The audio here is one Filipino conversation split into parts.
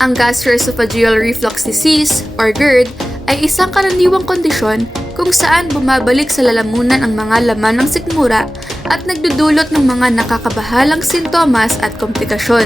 Ang gastroesophageal reflux disease or GERD ay isang karaniwang kondisyon kung saan bumabalik sa lalamunan ang mga laman ng sikmura at nagdudulot ng mga nakakabahalang sintomas at komplikasyon.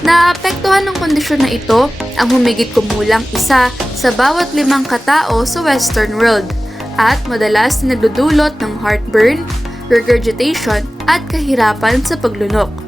Naapektuhan ng kondisyon na ito ang humigit kumulang isa sa bawat limang katao sa Western world at madalas na nagdudulot ng heartburn, regurgitation at kahirapan sa paglunok.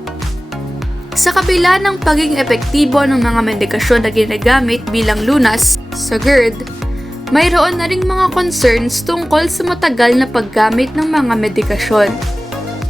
Sa kabila ng pagiging epektibo ng mga medikasyon na ginagamit bilang lunas sa GERD, mayroon na ring mga concerns tungkol sa matagal na paggamit ng mga medikasyon.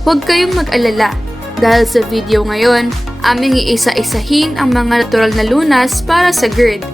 Huwag kayong mag-alala dahil sa video ngayon, aming iisa-isahin ang mga natural na lunas para sa GERD.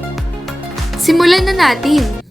Simulan na natin!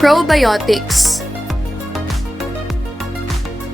Probiotics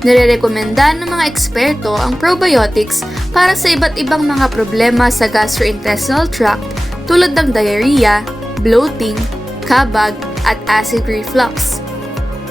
Nirerekomenda ng mga eksperto ang probiotics para sa iba't ibang mga problema sa gastrointestinal tract tulad ng diarrhea, bloating, kabag, at acid reflux.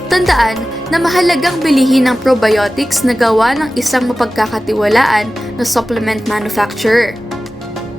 Tandaan na mahalagang bilihin ang probiotics na gawa ng isang mapagkakatiwalaan na supplement manufacturer.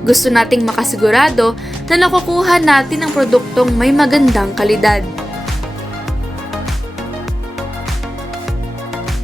Gusto nating makasigurado na nakukuha natin ang produktong may magandang kalidad.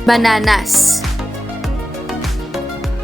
Bananas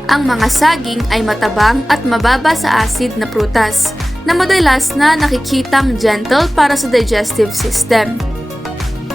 Ang mga saging ay matabang at mababa sa acid na prutas na madalas na nakikitang gentle para sa digestive system.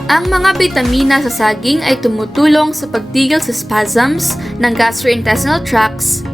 Ang mga bitamina sa saging ay tumutulong sa pagtigil sa spasms ng gastrointestinal tracts,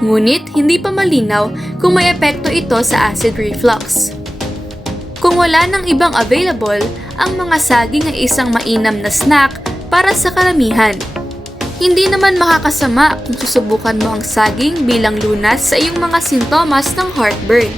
ngunit hindi pa malinaw kung may epekto ito sa acid reflux. Kung wala nang ibang available, ang mga saging ay isang mainam na snack para sa karamihan. Hindi naman makakasama kung susubukan mo ang saging bilang lunas sa iyong mga sintomas ng heartburn.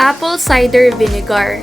Apple cider vinegar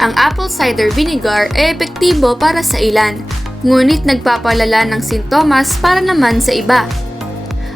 Ang apple cider vinegar ay epektibo para sa ilan, ngunit nagpapalala ng sintomas para naman sa iba.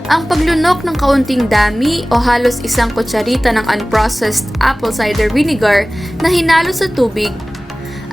Ang paglunok ng kaunting dami o halos isang kutsarita ng unprocessed apple cider vinegar na hinalo sa tubig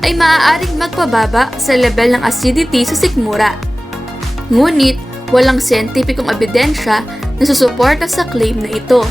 ay maaaring magpababa sa level ng acidity sa sikmura. Ngunit, walang siyentipikong ebidensya na susuporta sa claim na ito.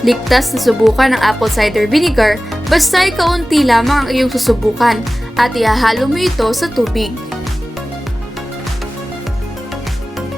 Ligtas na subukan ng apple cider vinegar basta ay kaunti lamang ang iyong susubukan at ihahalo mo ito sa tubig.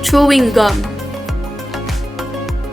Chewing gum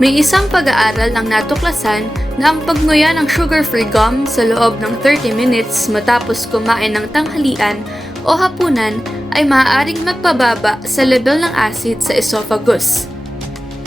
May isang pag-aaral ang natuklasan na ang pagnguya ng sugar-free gum sa loob ng 30 minutes matapos kumain ng tanghalian o hapunan ay maaaring magpababa sa level ng acid sa esophagus.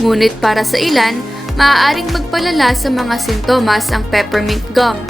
Ngunit para sa ilan, maaaring magpalala sa mga sintomas ang peppermint gum.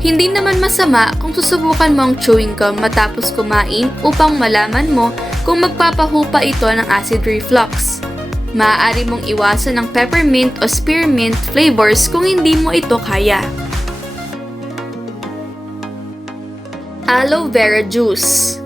Hindi naman masama kung susubukan mo ang chewing gum matapos kumain upang malaman mo kung magpapahupa ito ng acid reflux. Maaari mong iwasan ng peppermint o spearmint flavors kung hindi mo ito kaya. Aloe vera juice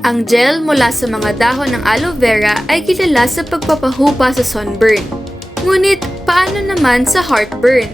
Ang gel mula sa mga dahon ng aloe vera ay kilala sa pagpapahupa sa sunburn. Ngunit, paano naman sa heartburn?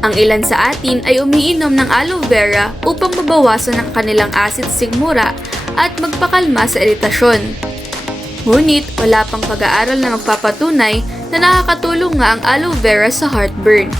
Ang ilan sa atin ay umiinom ng aloe vera upang mabawasan ang kanilang acid sigmura at magpakalma sa iritasyon. Ngunit wala pang pag-aaral na magpapatunay na nakakatulong nga ang aloe vera sa heartburn.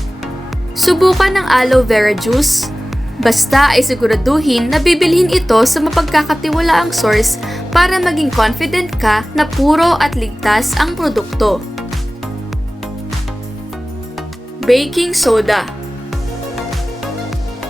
Subukan ng aloe vera juice. Basta ay siguraduhin na bibilhin ito sa mapagkakatiwalaang source para maging confident ka na puro at ligtas ang produkto. Baking soda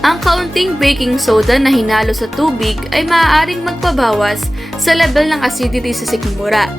ang kaunting baking soda na hinalo sa tubig ay maaaring magpabawas sa level ng acidity sa sikmura.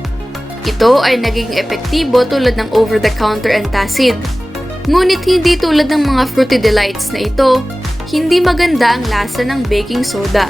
Ito ay naging epektibo tulad ng over-the-counter antacid. Ngunit hindi tulad ng mga fruity delights na ito, hindi maganda ang lasa ng baking soda.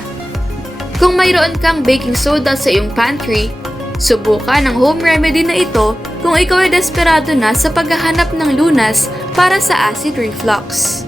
Kung mayroon kang baking soda sa iyong pantry, subukan ang home remedy na ito kung ikaw ay desperado na sa paghahanap ng lunas para sa acid reflux.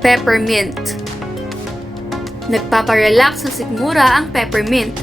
Peppermint Nagpaparelax sa sigmura ang peppermint.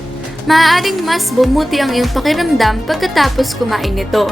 Maaaring mas bumuti ang iyong pakiramdam pagkatapos kumain nito.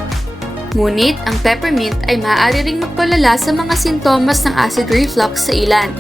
Ngunit ang peppermint ay maaari ring magpalala sa mga sintomas ng acid reflux sa ilan.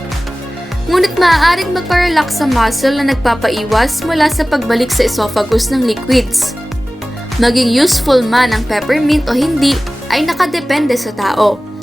Ngunit maaaring magparelax sa muscle na nagpapaiwas mula sa pagbalik sa esophagus ng liquids. Maging useful man ang peppermint o hindi ay nakadepende sa tao.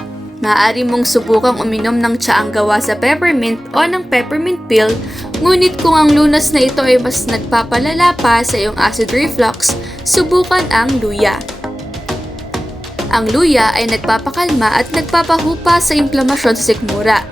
Maaari mong subukang uminom ng tsaang gawa sa peppermint o ng peppermint pill, ngunit kung ang lunas na ito ay mas nagpapalala pa sa iyong acid reflux, subukan ang luya. Ang luya ay nagpapakalma at nagpapahupa sa inflamasyon sa sikmura.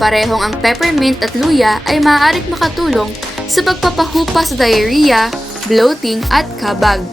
Parehong ang peppermint at luya ay maaaring makatulong sa pagpapahupa sa diarrhea, bloating at kabag.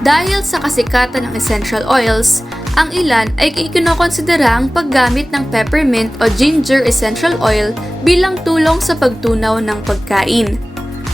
Dahil sa kasikatan ng essential oils, ang ilan ay ikinokonsidera ang paggamit ng peppermint o ginger essential oil bilang tulong sa pagtunaw ng pagkain.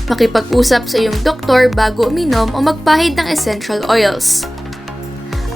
Makipag-usap sa iyong doktor bago uminom o magpahid ng essential oils.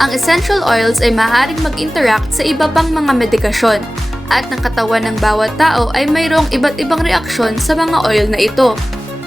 Ang essential oils ay maaaring mag-interact sa iba pang mga medikasyon at ng katawan ng bawat tao ay mayroong iba't ibang reaksyon sa mga oil na ito.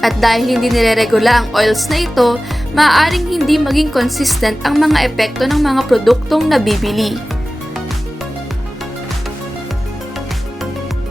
At dahil hindi nireregula ang oils na ito, maaaring hindi maging consistent ang mga epekto ng mga produktong nabibili.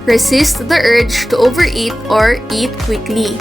Resist the urge to overeat or eat quickly.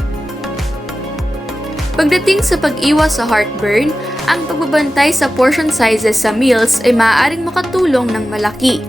Pagdating sa pag-iwas sa heartburn, ang pagbabantay sa portion sizes sa meals ay maaaring makatulong ng malaki.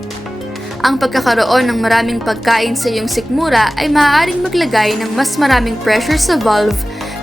Ang pagkakaroon ng maraming pagkain sa iyong sikmura ay maaaring maglagay ng mas maraming pressure sa valve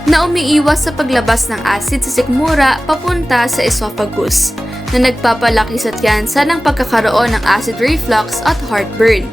na umiiwas sa paglabas ng acid sa sikmura papunta sa esophagus na nagpapalaki sa tiyansa ng pagkakaroon ng acid reflux at heartburn.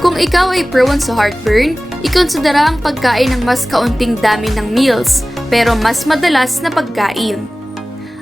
Kung ikaw ay prone sa heartburn, ikonsidera ang pagkain ng mas kaunting dami ng meals pero mas madalas na pagkain.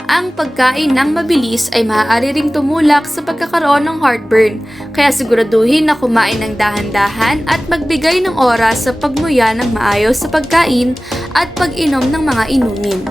Ang pagkain ng mabilis ay maaari ring tumulak sa pagkakaroon ng heartburn, kaya siguraduhin na kumain ng dahan-dahan at magbigay ng oras sa pagmuya ng maayos sa pagkain at pag-inom ng mga inumin.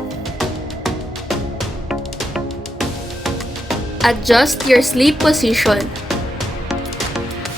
Adjust your sleep position.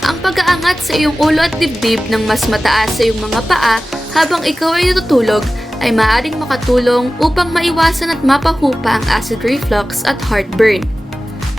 Ang pag-aangat sa iyong ulo at dibdib ng mas mataas sa iyong mga paa habang ikaw ay natutulog ay maaaring makatulong upang maiwasan at mapahupa ang acid reflux at heartburn.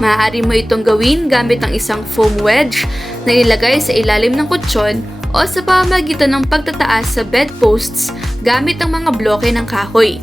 Maaari mo itong gawin gamit ang isang foam wedge na ilagay sa ilalim ng kutsyon o sa pamamagitan ng pagtataas sa bedposts gamit ang mga bloke ng kahoy.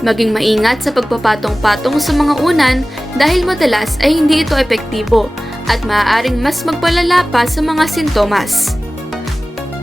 Maging maingat sa pagpapatong-patong sa mga unan dahil madalas ay hindi ito epektibo at maaaring mas magpalala pa sa mga sintomas.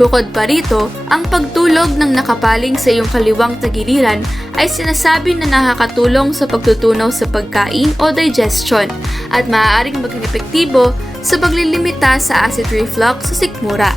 Bukod pa rito, ang pagtulog ng nakapaling sa iyong kaliwang tagiliran ay sinasabi na nakakatulong sa pagtutunaw sa pagkain o digestion at maaaring maging epektibo sa paglilimita sa acid reflux sa sikmura.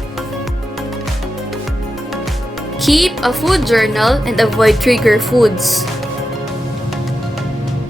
Keep a food journal and avoid trigger foods.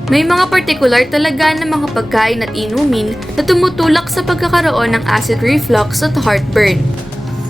May mga particular talaga na mga pagkain at inumin na tumutulak sa pagkakaroon ng acid reflux at heartburn.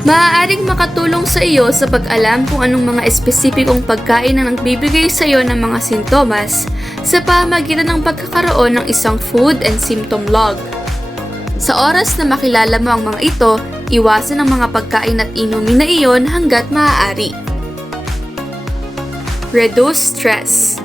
Maaaring makatulong sa iyo sa pag-alam kung anong mga espesipikong pagkain ang nagbibigay sa iyo ng mga sintomas sa pamagitan ng pagkakaroon ng isang food and symptom log. Sa oras na makilala mo ang mga ito, iwasan ang mga pagkain at inumin na iyon hanggat maaari. Reduce stress.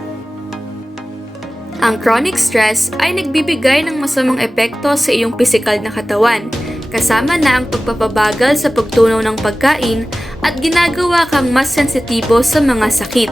Ang chronic stress ay nagbibigay ng masamang epekto sa iyong pisikal na katawan, kasama na ang pagpapabagal sa pagtunaw ng pagkain at ginagawa kang mas sensitibo sa mga sakit.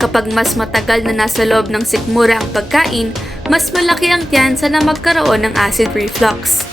Kapag mas matagal na nasa loob ng sikmura ang pagkain, mas malaki ang tiyansa na magkaroon ng acid reflux.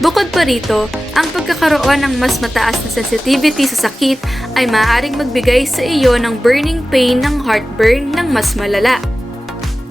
Bukod pa rito, ang pagkakaroon ng mas mataas na sensitivity sa sakit ay maaaring magbigay sa iyo ng burning pain ng heartburn ng mas malala.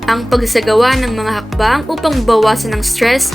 Ang pagsagawa ng mga hakbang upang bawasan ang stress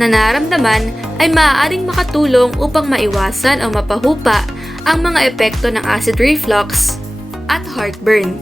na naramdaman ay maaaring makatulong upang maiwasan o mapahupa ang mga epekto ng acid reflux at heartburn.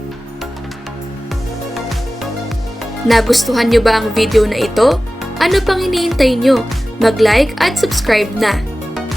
Nagustuhan nyo ba ang video na ito? Ano pang iniintay nyo? Mag-like at subscribe na.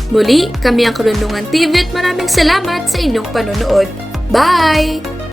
Muli, kami ang Karunungan TV at maraming salamat sa inyong panonood. Bye!